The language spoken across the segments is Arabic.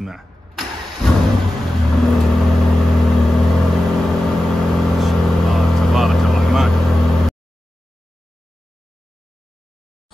نسمع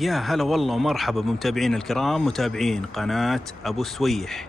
يا هلا والله ومرحبا بمتابعينا الكرام متابعين قناة أبو سويح.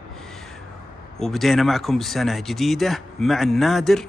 وبدينا معكم بسنة جديدة مع النادر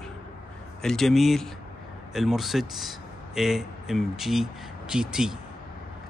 الجميل المرسيدس اي ام جي جي تي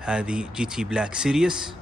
هذه جي تي بلاك سيريس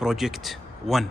Project 1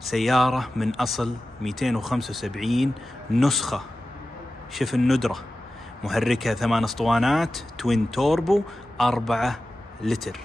سيارة من أصل 275 نسخة. شوف الندرة. محركها ثمان أسطوانات twin turbo أربعة لتر.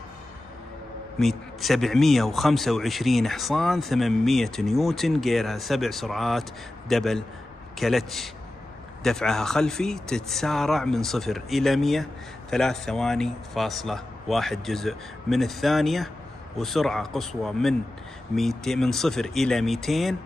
725 حصان 800 نيوتن جيرها سبع سرعات double clutch. دفعها خلفي تتسارع من صفر إلى 100 ثلاث ثواني فاصلة واحد جزء. من الثانية وسرعة قصوى من 200 من صفر إلى 200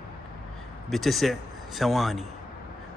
بتسع ثواني.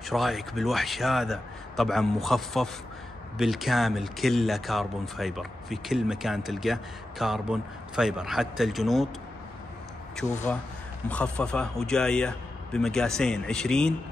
إيش رأيك بالوحش هذا؟ طبعا مخفف بالكامل كله carbon fiber. في كل مكان تلقاه carbon fiber. حتى الجنوط تشوفها مخففة وجاية بمقاسين 20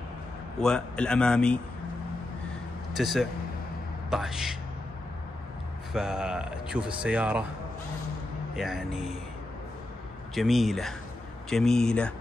والأمامي 19 فتشوف السيارة يعني جميلة جميلة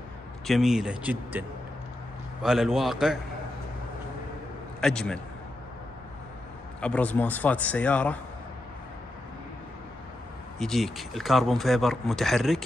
جميلة جدا. وعلى الواقع أجمل. أبرز مواصفات السيارة يجيك الكربون فيبر متحرك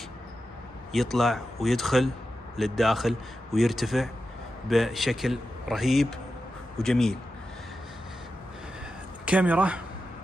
يطلع ويدخل للداخل ويرتفع بشكل رهيب وجميل. كاميرا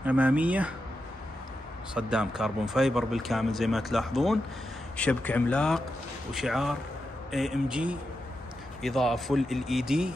أمامية صدام carbon fiber بالكامل زي ما تلاحظون. شبك عملاق وشعار AMG اضاءه full LED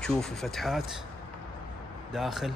تشوف الفتحات داخل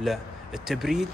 للتبريد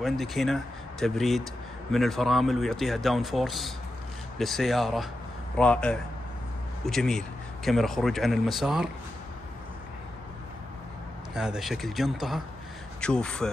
وعندك هنا تبريد من الفرامل ويعطيها downforce للسيارة. رائع وجميل. كاميرا خروج عن المسار. هذا شكل جنطها. تشوف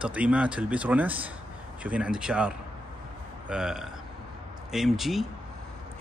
تطعيمات البترونس. شوف هنا عندك شعار AMG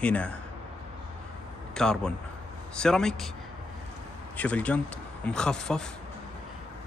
هنا carbon ceramic. شوف الجنط مخفف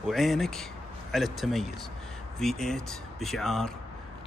وعينك على التميز. V8 بشعار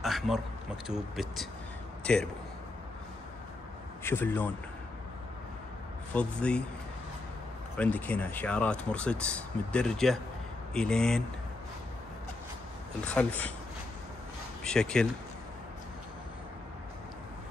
أحمر مكتوب بت تيربو. شوف اللون فضي. وعندك هنا شعارات مرسيدس متدرجة. إلين. الخلف بشكل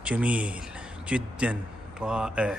جميل جدا رائع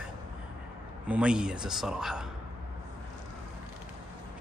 مميز الصراحة.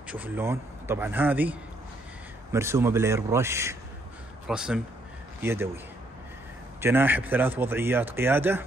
تشوف اللون. طبعا هذه مرسومة بال airbrush رسم يدوي. جناح بثلاث وضعيات قيادة.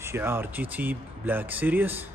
شعار GT Black Series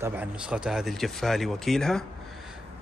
طبعا نسختها هذه الجفالي وكيلها.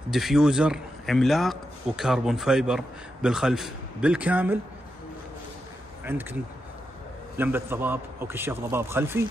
diffuser عملاق و carbon fiber بالخلف بالكامل. عندك لمبة ضباب أو كشاف ضباب خلفي.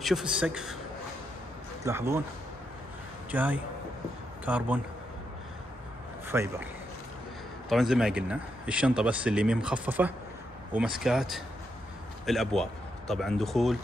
شوف السقف. تلاحظون؟ جاي carbon fiber. طبعا زي ما قلنا الشنطة بس اللي هي مخففة ومسكات الأبواب. طبعا دخول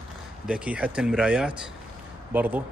ذكي حتى المرايات برضو.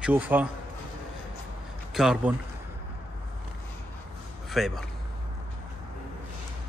تشوفها carbon fiber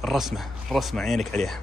الرسمة. الرسمة عينك عليها.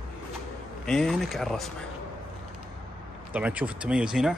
عينك على الرسمة. طبعا تشوف التميز هنا.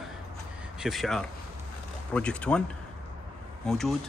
شوف شعار. بروجكت 1 موجود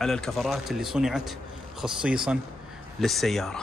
على الكفرات اللي صنعت خصيصا للسيارة.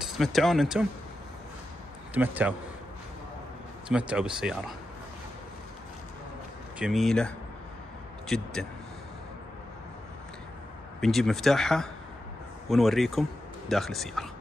تتمتعون أنتم؟ تمتعوا. تمتعوا بالسيارة. جميلة جدا. بنجيب مفتاحها ونوريكم داخل السيارة.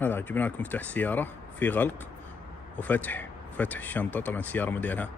هذا جبنا لكم مفتاح السيارة في غلق وفتح فتح الشنطة. طبعا السيارة موديلها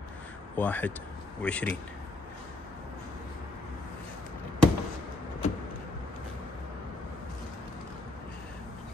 واحد وعشرين.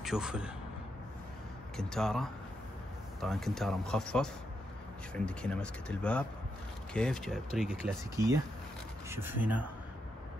تشوف الكنتارة. طبعا كنتارة مخفف. شوف عندك هنا مسكة الباب. كيف؟ جاي بطريقة كلاسيكية. شوف هنا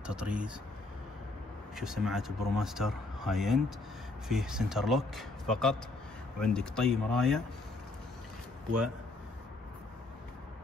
تطريز. شوف سماعات البرومستر high end؟ فيه center lock فقط وعندك طي مرايا و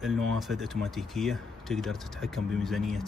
النوافذ أوتوماتيكية تقدر تتحكم بميزانية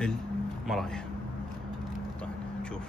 المرايا. طيب شوف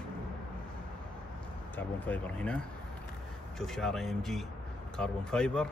carbon fiber هنا. شوف شعار AMG carbon fiber.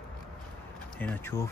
هنا تشوف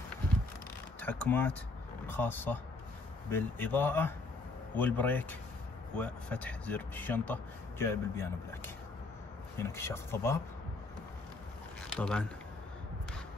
تحكمات خاصة بالإضاءة وال brake. وفتح زر الشنطة جاي بال piano black. هنا كشاف الضباب طبعا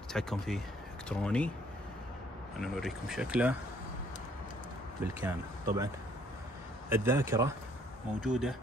تحكم فيه إلكتروني. أنا أوريكم شكله بالكامل. طبعا الذاكرة موجودة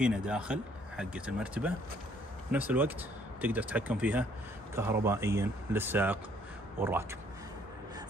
هنا داخل حقة المرتبة. في نفس الوقت تقدر تتحكم فيها كهربائيا للسائق والراكب.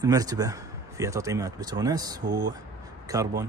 المرتبة فيها تطعيمات بترونس و carbon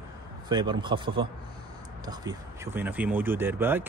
fiber مخففة تخفيف. شوف هنا في موجود airbag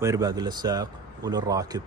و airbag للسائق وللراكب.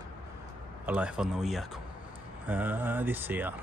الله يحفظنا وياكم هذه السيارة.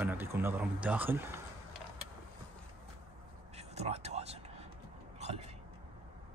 أنا أعطيكم نظرة من الداخل. شوف ذراع التوازن. الخلفي.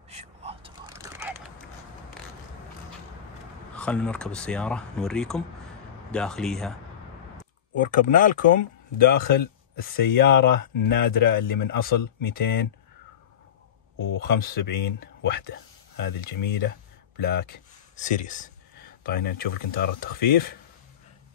شاء الله تبارك الرحمن. خلنا نركب السيارة نوريكم داخليها. وركبنا لكم داخل السيارة النادرة اللي من أصل 275 وحدة. هذه الجميلة Black Series طيب هنا نشوف الكنتارا التخفيف.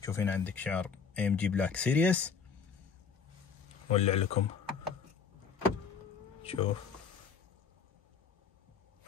شوف هنا عندك شعار AMG Black Series ولع لكم. شوف.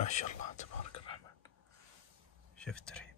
ما شاء الله تبارك الرحمن. شوف الترحيب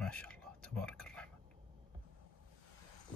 ما شاء الله تبارك الرحمن.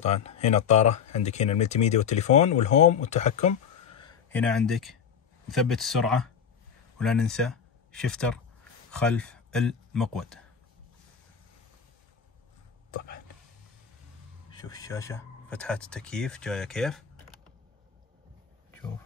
طبعا هنا الطارة. عندك هنا الملتي ميديا والتليفون والهوم والتحكم. هنا عندك. مثبت السرعة. ولا ننسى شفتر خلف المقود طبعا. شوف الشاشة. فتحات التكييف. جاية كيف؟ شوف.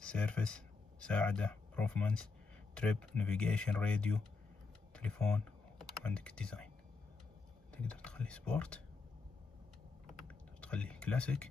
service ساعدة. performance trip navigation radio telephone. عندك design تقدر تخلي sport تخليه كلاسيك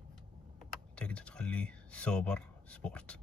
تقدر تخليه super sport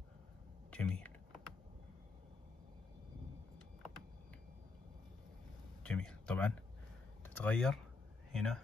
جميل. جميل. طبعا تتغير هنا.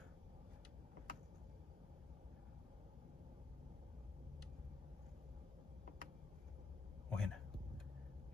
وهنا.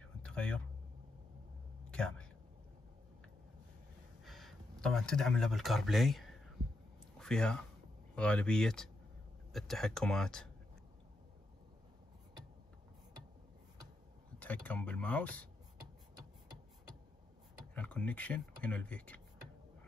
شوف التغير كامل. طبعا تدعم ال Apple CarPlay وفيها غالبية التحكمات. تتحكم بالماوس. هنا ال connection هنا ال vehicle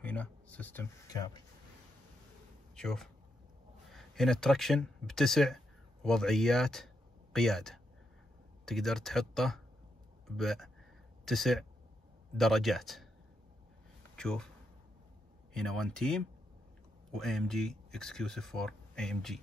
هنا system كامل. شوف. هنا ال traction بتسع وضعيات قيادة. تقدر تحطه بتسع درجات. شوف. هنا 1 team و AMG exclusive for AMG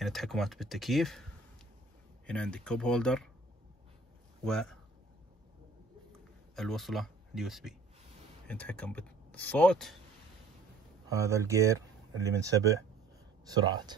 هنا تحكمات بالتكييف. هنا عندك cup holder و الوصلة ال USB نتحكم بالصوت. هذا الجير اللي من سبع سرعات.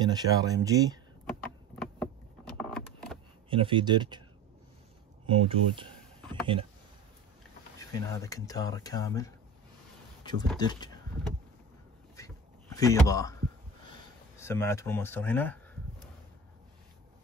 هنا شعار AMG هنا في درج موجود هنا. شوف هنا هذا كنتارة كامل. شوف الدرج. في, إضاءة سماعات بروماستر هنا.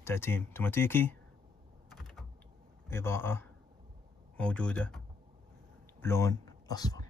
تعتيم أوتوماتيكي. إضاءة موجودة. بلون أصفر.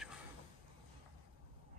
شوف.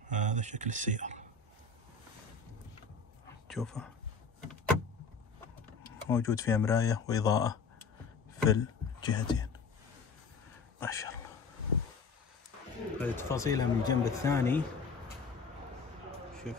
هذا شكل السيارة. تشوفه موجود فيها مراية وإضاءة في الجهتين. ما شاء الله هذه تفاصيلها من الجنب الثاني. شوف.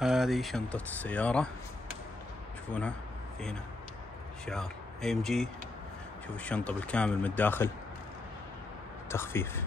هذه شنطة السيارة. تشوفونها هنا. شعار. ام جي شوف الشنطة بالكامل من الداخل. تخفيف.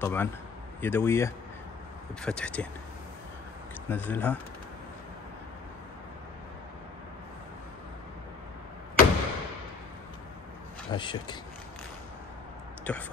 طبعا يدوية بفتحتين. تنزلها هالشكل. تحفة.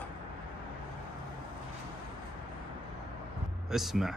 اسمع.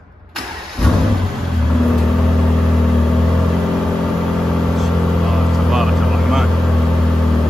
تبارك الرحمن.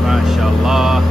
ما شاء الله.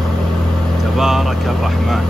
تبارك الرحمن.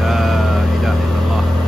لا إله إلا الله.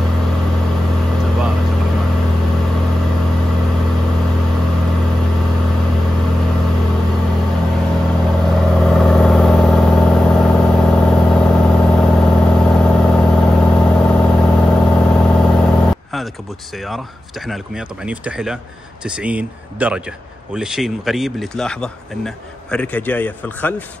فتحنا لكم إياه. طبعا يفتح إلى 90 درجة. والشيء الغريب اللي تلاحظه انه محركها جاية في الخلف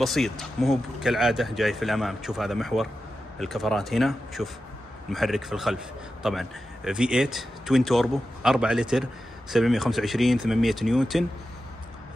بسيط. مو كالعادة جاي في الأمام. تشوف هذا محور الكفرات هنا. تشوف المحرك في الخلف. طبعا V8 twin turbo 4 لتر 725 800 نيوتن.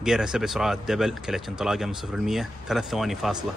جيرها سبع سرعات double clutch انطلاقة من 0 ل 100 ثلاث ثواني فاصلة.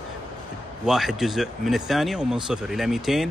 واحد جزء من الثانية ومن صفر إلى 200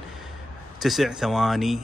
تسع ثواني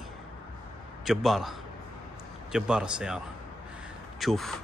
جبارة. جبارة السيارة. تشوف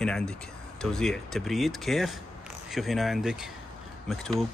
هنا عندك توزيع تبريد كيف؟ شوف هنا عندك مكتوب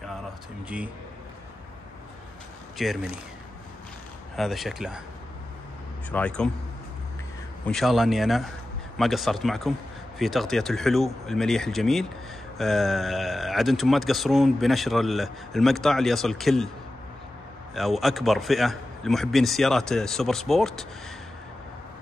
شعارات إم جي جيرماني. هذا شكله. إيش رأيكم؟ وإن شاء الله إني أنا ما قصرت معكم في تغطية الحلو المليح الجميل. آه عاد أنتم ما تقصرون بنشر المقطع ليصل كل أو أكبر فئة لمحبين السيارات ال super sport.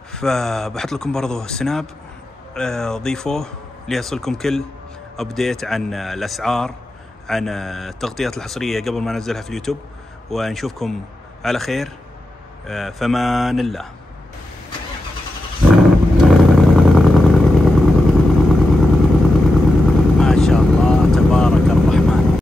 فبحط لكم برضو Snap آه ضيفوه ليصلكم كل update عن الأسعار عن التغطيات الحصرية قبل ما أنزلها في اليوتيوب. ونشوفكم على خير. آه فمان الله.